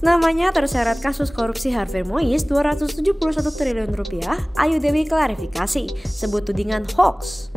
Namanya terseret kasus korupsi Harvey Mois 271 triliun rupiah, Ayu Dewi klarifikasi, sebut tudingan hoax.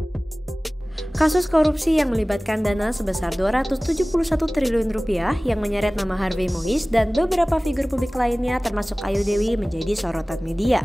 Kasus korupsi yang melibatkan dana sebesar 271 triliun rupiah yang menyeret nama Harvey Mois dan beberapa figur publik lainnya termasuk Ayu Dewi menjadi sorotan media.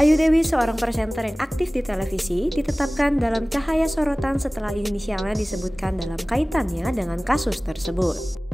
Ayu Dewi, seorang presenter yang aktif di televisi, ditetapkan dalam cahaya sorotan setelah inisialnya disebutkan dalam kaitannya dengan kasus tersebut.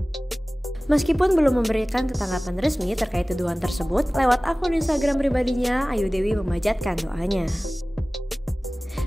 Meskipun belum memberikan ketanggapan resmi terkait tuduhan tersebut, lewat akun Instagram pribadinya, Ayu Dewi memajatkan doanya.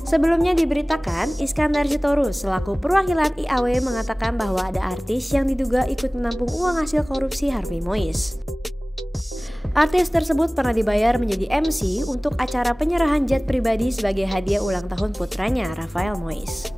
Sebelumnya diberitakan, Iskandar Sitorus selaku perwakilan IAW mengatakan bahwa ada artis yang diduga ikut menampung uang hasil korupsi Harvey Mois. Artis tersebut pernah dibayar menjadi MC untuk acara penyerahan jet pribadi sebagai hadiah ulang tahun putranya, Rafael Mois.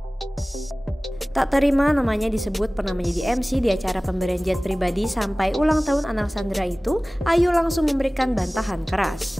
Tak terima namanya disebut pernah menjadi MC di acara pemberian jet pribadi sampai ulang tahun anak Sandra itu, Ayu langsung memberikan bantahan keras.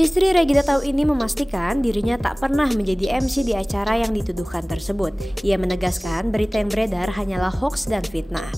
Istri Regida Tau ini memastikan dirinya tak pernah menjadi MC di acara yang dituduhkan tersebut. Ia menegaskan berita yang beredar hanyalah hoax dan fitnah.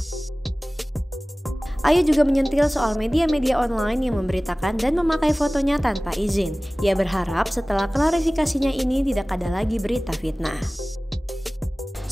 Ayu juga menyentil soal media-media online yang memberitakan dan memakai fotonya tanpa izin. Ia berharap setelah klarifikasinya ini tidak ada lagi berita fitnah.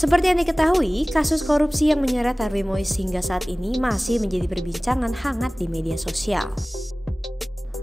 Seperti yang diketahui, kasus korupsi yang menyeret Harvey Mois hingga saat ini masih menjadi perbincangan hangat di media sosial.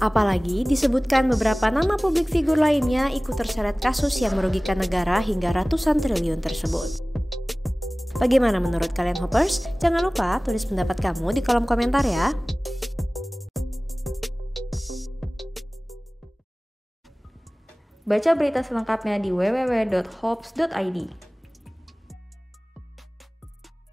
Apalagi disebutkan beberapa nama publik figur lainnya ikut terseret kasus yang merugikan negara hingga ratusan triliun tersebut. Bagaimana menurut kalian Hoppers? Jangan lupa tulis pendapat kamu di kolom komentar ya. Baca berita selengkapnya di www.hops.id.